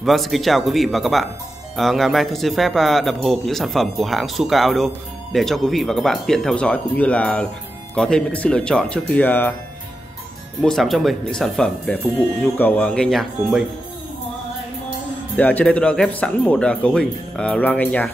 Vâng, xin kính chào quý vị và các bạn. À, ngày hôm nay tôi xin phép à, đập hộp những sản phẩm của hãng Suka Audio để cho quý vị và các bạn tiện theo dõi cũng như là có thêm những cái sự lựa chọn trước khi uh, mua sắm cho mình những sản phẩm để phục vụ nhu cầu uh, nghe nhạc của mình. Thì, uh, trên đây tôi đã ghép sẵn một uh, cấu hình uh, loa nghe nhạc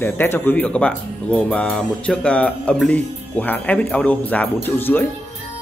để test cho quý vị và các bạn gồm uh, một chiếc uh, âm ly của hãng Epic Audio giá 4 triệu rưỡi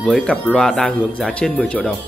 với cặp loa đa hướng giá trên 10 triệu đồng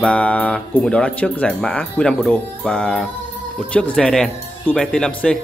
và cùng với đó là chiếc giải mã Q5 Pro và một chiếc dè đèn Tube T5C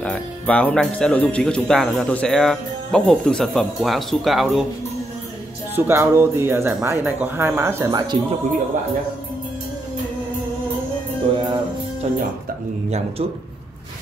Đấy. và hôm nay sẽ nội dung chính của chúng ta là tôi sẽ bóc hộp từng sản phẩm của hãng Suka Audio. Suka Audio thì à, giải mã hiện nay có hai mã, giải mã chính cho quý vị và các bạn nhé. Tôi à, cho nhỏ tạm nhàng một chút.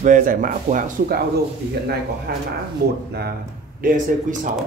Về giải mã của hãng Suka Audio thì hiện nay có hai mã, một là DAC Q6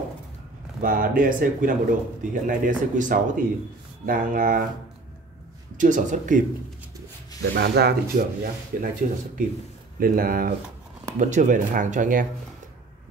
và DAC Q5 Pro thì hiện nay DAC Q6 thì đang à, chưa sản xuất kịp để bán ra thị trường nhé hiện nay chưa sản xuất kịp, nên là vẫn chưa về được hàng cho anh em.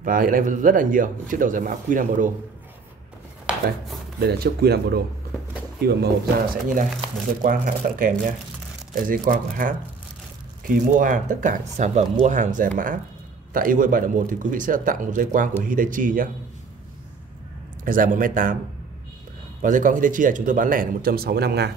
Và hiện nay vẫn rất là nhiều những chiếc đầu giải mã Q5 Pro đây đây là chiếc Q5 Pro khi mà mở hộp ra sẽ như này, một dây quang hãng tặng kèm nha đây dây quang của hãng. Khi mua hàng, tất cả sản phẩm mua hàng giải mã tại Evoy 7.1 thì quý vị sẽ được tặng một dây quang của Hitachi nhé dài 1m8 và dây quang Hitachi này chúng tôi bán lẻ là 165 ngàn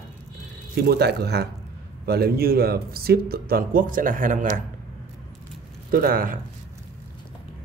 khi mua tại cửa hàng. Và nếu như là ship toàn quốc sẽ là 25 ngàn. Tức là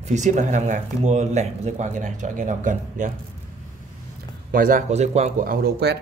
phí ship là 25 ngàn khi mua lẻ một dây quang như này cho anh em nào cần nhé. Ngoài ra có dây quang của Auto Quest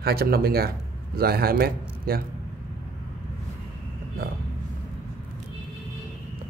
250 ngàn, dài 2 mét nhé. Đó.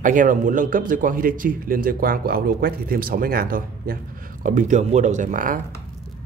anh em là muốn nâng cấp dây quang Hitachi, lên dây quang của Auto Quest thì thêm 60 ngàn thôi nhé. Còn bình thường mua đầu giải mã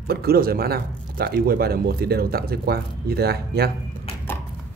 bất cứ đầu giải mã nào tại Eway 3.1 thì đều tặng dây qua như thế này nhá.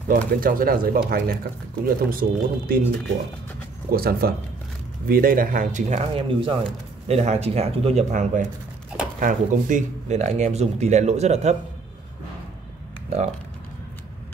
Rồi, bên trong sẽ là giấy bảo hành này, các cũng như là thông số, thông tin của của sản phẩm. Vì đây là hàng chính hãng, anh em lưu ý rồi đây là hàng chính hãng, chúng tôi nhập hàng về hàng của công ty, nên là anh em dùng tỷ lệ lỗi rất là thấp. Đó.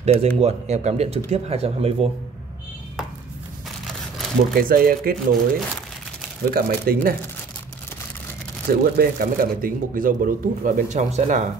Đây là dây nguồn, em cắm điện trực tiếp 220V một cái dây kết nối với cả máy tính này dây USB cắm với cả máy tính một cái dâu Bluetooth và bên trong sẽ là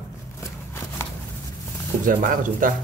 cục giải mã của chúng ta.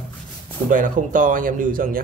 Cục này nó không to anh em lưu rằng nhé.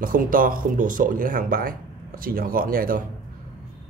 Nó không to không đồ sộ những hàng bãi. Nó chỉ nhỏ gọn như này thôi.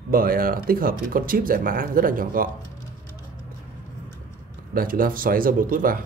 Bởi uh, tích hợp những con chip giải mã rất là nhỏ gọn. Đây chúng ta xoáy dâu bluetooth vào.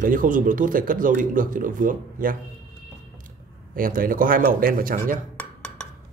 Nếu như không dùng bluetooth thì cất dâu đi cũng được cho đỡ vướng nha. Anh em thấy nó có hai màu đen và trắng nhá.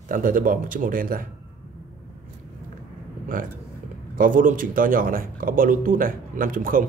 Tạm thời tôi bỏ một chiếc màu đen ra. Đấy có volume chỉnh to nhỏ này có bluetooth này 5.0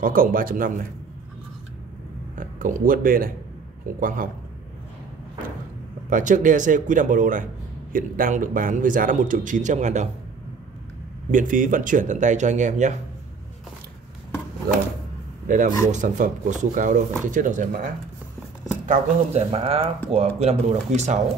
có cổng 3.5 này. Đấy, cổng USB này cổng quang học. Và chiếc DAC Q5 Pro này hiện đang được bán với giá là 1 triệu 900 ngàn đồng. Miễn phí vận chuyển tận tay cho anh em nhé. Rồi đây là một sản phẩm của Suka Auto trên chiếc đầu giải mã. Cao cấp hơn giải mã của Q5 Pro là Q6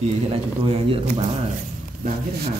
thì hiện nay chúng tôi như đã thông báo là đang hết hàng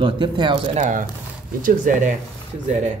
rồi tiếp theo sẽ là những chiếc dè đèn chiếc dè đèn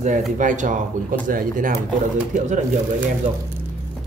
dè thì vai trò của những con dè như thế nào thì tôi đã giới thiệu rất là nhiều với anh em rồi.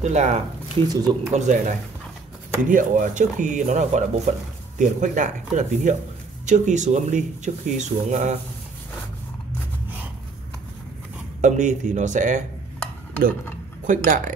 Tức là khi sử dụng con dè này tín hiệu à, trước khi nó là gọi là bộ phận tiền khuếch đại tức là tín hiệu trước khi xuống âm ly trước khi xuống uh, âm ly thì nó sẽ được khuếch đại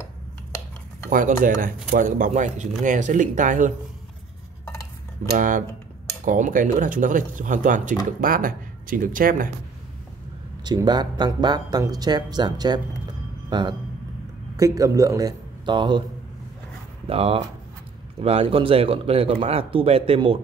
qua con dè này qua những cái bóng này thì chúng ta nghe nó sẽ lịnh tai hơn. Và có một cái nữa là chúng ta có thể hoàn toàn chỉnh được bát này chỉnh được chép này. Chỉnh bát tăng bát tăng chép giảm chép và kích âm lượng lên to hơn. Đó. Và những con dề con, con này còn mã là Tube T1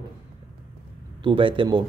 Tube T1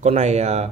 con này à,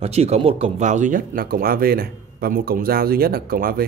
nó chỉ có một cổng vào duy nhất là cổng AV này và một cổng ra duy nhất là cổng AV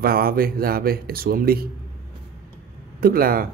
vào AV ra AV để xuống âm đi tức là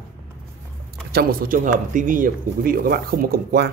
trong một số trường hợp TV của quý vị và các bạn không có cổng quang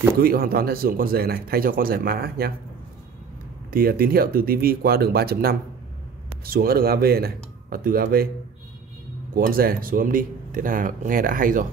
thì quý vị hoàn toàn sẽ sử dụng con rể này thay cho con rẻ mã nhé thì à, tín hiệu từ TV qua đường 3.5 xuống ở đường AV này và từ AV của con rè xuống âm đi. Thế là nghe đã hay rồi.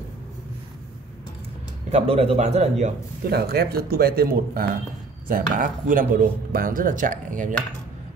Cặp đôi này tôi bán rất là nhiều, tức là ghép giữa Tube T1 và giải mã Q5 Pro bán rất là chạy anh em nhé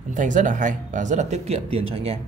âm thanh rất là hay và rất là tiết kiệm tiền cho anh em.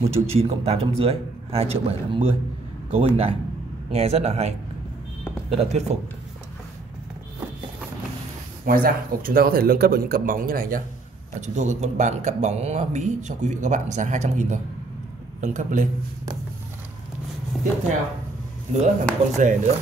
1 triệu 9 cộng 800 dưới 2 triệu 750 cấu hình này nghe rất là hay rất là thuyết phục. Ngoài ra chúng ta có thể nâng cấp được những cặp bóng như này nhá. À, chúng tôi vẫn bán cặp bóng Mỹ cho quý vị các bạn giá 200 nghìn thôi. Nâng cấp lên. Tiếp theo nữa là một con rể nữa.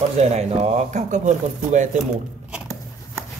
Con rể này nó cao cấp hơn con Tube T1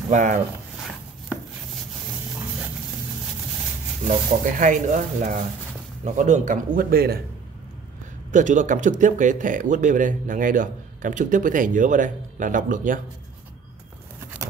và nó có cái hay nữa là nó có đường cắm USB này tức là chúng ta cắm trực tiếp cái thẻ USB vào đây là nghe được. Cắm trực tiếp cái thẻ nhớ vào đây là đọc được nhá.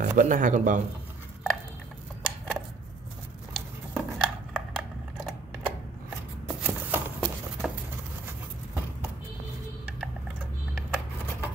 À, vẫn là hai con bóng.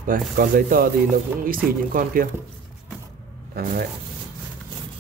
Đây còn giấy tờ thì nó cũng ít xì những con kia. Đấy.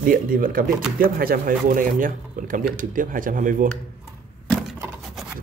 điện thì vẫn cắm điện trực tiếp 220V anh em nhé vẫn cắm điện trực tiếp 220V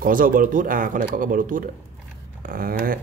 có dầu bluetooth? À con này có cả bluetooth Đấy.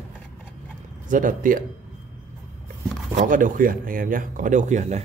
rất là tiện. Có cả điều khiển anh em nhé có điều khiển này.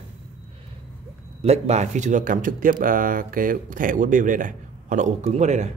Lách bài khi chúng ta cắm trực tiếp uh, cái thẻ USB vào đây này hoặc là ổ cứng vào đây này.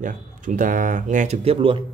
Nhá. Chúng ta nghe trực tiếp luôn.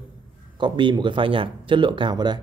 Copy một cái file nhạc chất lượng cao vào đây.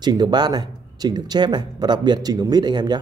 Chỉnh được bass này chỉnh được chép này và đặc biệt chỉnh được mid anh em nhé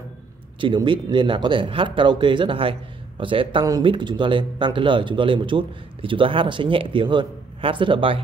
chỉnh được mid nên là có thể hát karaoke rất là hay nó sẽ tăng mid của chúng ta lên tăng cái lời chúng ta lên một chút thì chúng ta hát nó sẽ nhẹ tiếng hơn. Hát rất là bay.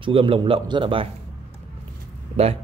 Chu gầm lồng lộng rất là bay. Đây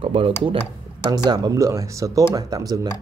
có bluetooth này tăng giảm âm lượng này stop này tạm dừng này.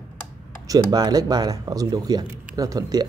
Chuyển bài lách bài này hoặc dùng điều khiển rất là thuận tiện.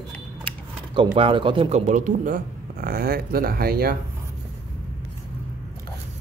Cổng vào này có thêm cổng bluetooth nữa. Đấy, rất là hay nhá.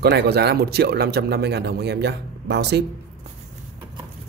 Con này có giá là 1 triệu 550 ngàn đồng anh em nhá. Bao ship.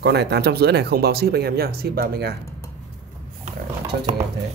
Con này 850 này không bao ship anh em nhá. Ship 30 ngàn trong trường hợp thế.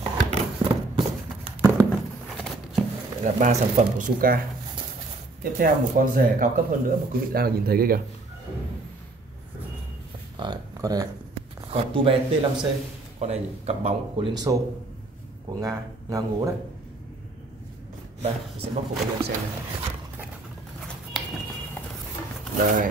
Đây là ba sản phẩm của Suka. Tiếp theo một con rể cao cấp hơn nữa mà quý vị đang nhìn thấy cái kìa. Đấy, con này. Còn Tube T5C con này cặp bóng của Liên Xô của Nga Nga ngố đấy. Đây mình sẽ bóc phục anh em xem này. Đây.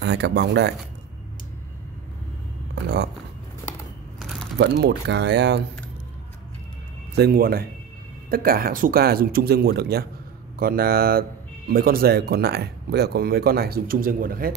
Hai cặp bóng đây. Đó vẫn một cái à, dây nguồn này. Tất cả hãng Suka là dùng chung dây nguồn được nhá. Còn à, mấy con rề còn lại với cả còn mấy con này dùng chung dây nguồn được hết.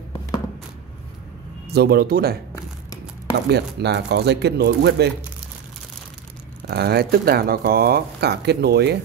Dầu bluetooth này đặc biệt là có dây kết nối USB Đấy, tức là nó có cả kết nối ấy,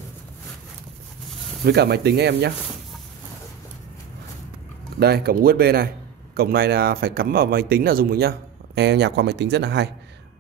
với cả máy tính em nhé đây cổng USB này. Cổng này là phải cắm vào máy tính là dùng được nhá. Nghe nhạc qua máy tính rất là hay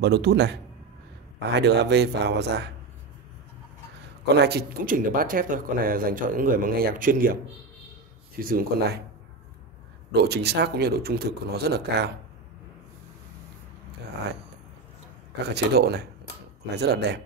bluetooth này. Và hai đường AV vào và ra. Con này chỉ cũng chỉnh được bát chép thôi. Con này là dành cho những người mà nghe nhạc chuyên nghiệp. Thì dùng con này. Độ chính xác cũng như độ trung thực của nó rất là cao. Đấy. các cái chế độ này. Con này rất là đẹp.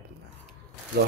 Rồi.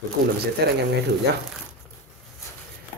Cuối cùng là mình sẽ test anh em nghe thử nhá.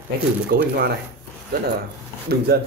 Nghe thử một cấu hình loa này. Rất là bình dân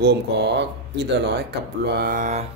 gồm có như tôi nói cặp loa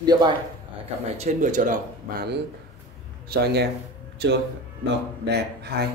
đĩa bay. Đấy, cặp này trên 10 triệu đồng bán cho anh em chơi độc đẹp hay.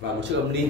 Và một chiếc âm ly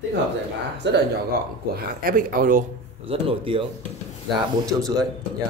tích hợp giải mã rất là nhỏ gọn của hãng Epic Audio rất nổi tiếng giá 4 triệu rưỡi nha.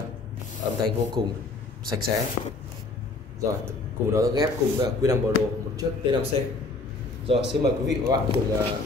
Âm thanh vô cùng sạch sẽ. Rồi cùng đó ghép cùng với Q5 Pro một chiếc T5C rồi xin mời quý vị và các bạn cùng à,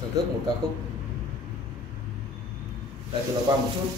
thưởng thức một ca khúc đây tôi nói qua một chút.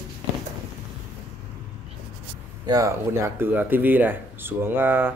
Nha nguồn nhạc à, à, từ tivi TV này xuống uh,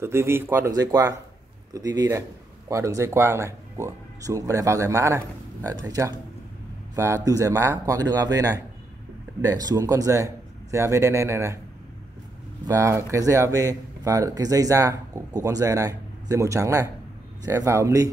từ TV qua đường dây quang. Từ TV này qua đường dây quang này của xuống để vào giải mã này. Đấy, thấy chưa? Và từ giải mã qua cái đường AV này để xuống con dây dây AV đen đen này này. Và cái dây AV và cái dây da của, của con dê này dây màu trắng này sẽ vào âm ly.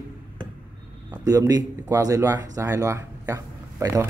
Từ âm ly qua dây loa ra hai loa nhá. Vậy thôi.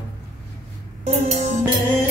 Amen.